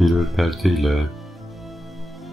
Bir ürpertiyle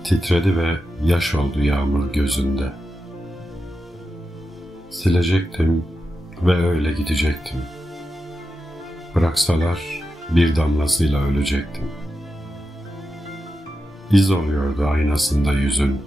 titredi ve yaş oldu yağmur gözünde. Silecektim ve öyle gidecektim. Bıraksalar bir damlasıyla ölecektim. İz oluyordu aynasında yüzün.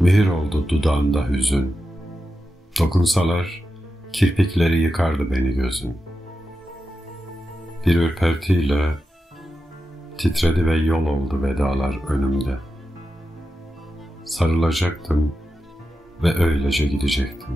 Mihir oldu dudağında hüzün. Dokunsalar kirpikleri yıkardı beni gözün. Bir ürpertiyle titredi ve yol oldu vedalar önümde. Sarılacaktım ve öylece gidecektim.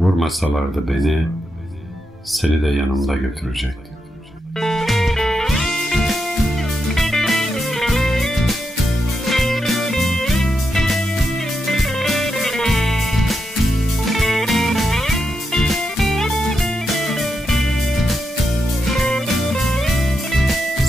Vurmasalardı beni, seni de yanımda götürecektim.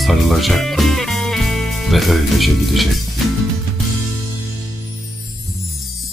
Sarılacaktım ve öylece gidecektim.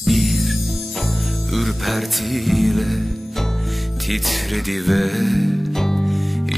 Bir ürpertiyle titredi ve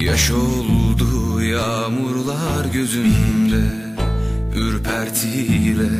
Yaş oldu yağmurlar gözümde Ürpertiyle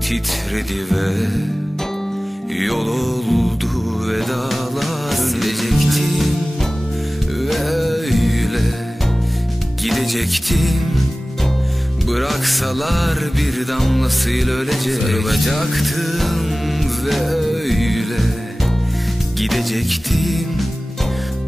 titredi ve Yol oldu vedalar Silecektim ve gidecektim. Bıraksalar bir damlasıyla ölecek. Sarılacaktım ve öyle gidecektim.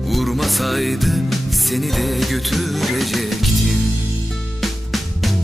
Vurmasaydı seni de götürecektim.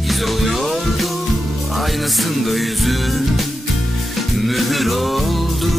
İz oluyordu aynasında yüzün. Mühür oldu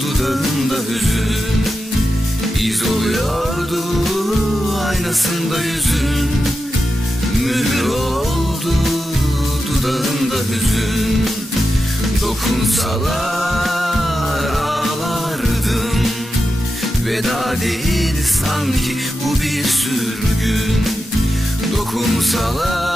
dudağında hüzün aynasında yüzün Mühür oldu dudağında hüzün. Dokunsalar ağlardım Veda değil sanki bu bir sürgün. Dokunsalar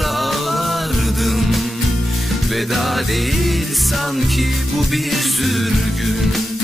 ağlardım Veda değil sanki bu bir sürgün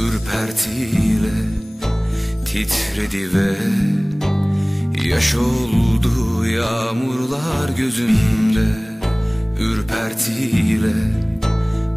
ürpertiyle titredi ve Yaş oldu yağmurlar gözümde. Ürpertiyle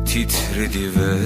titredi ve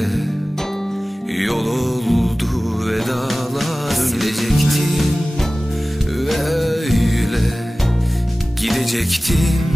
Yol oldu vedalar Silecektim ve öyle gidecektim.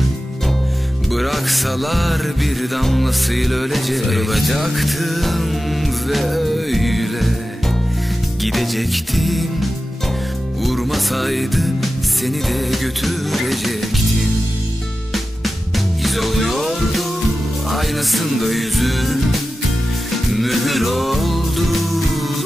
Bıraksalar bir damlasıyla ölecek. Sarılacaktım ve öyle gidecektim. Vurmasaydı seni de götürecektim. İz oluyordu aynasında yüzün. Mühür oldu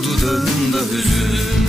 dudağında hüzün.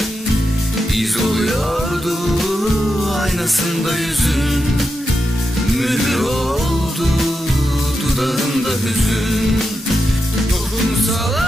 İz oluyordu aynasında yüzün. Mühür oldu dudağında hüzün. Dokunsalar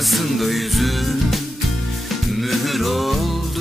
aynasında yüzün Mühür oldu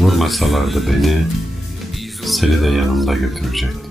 Vurmasalardı beni, seni de yanımda götürecektim.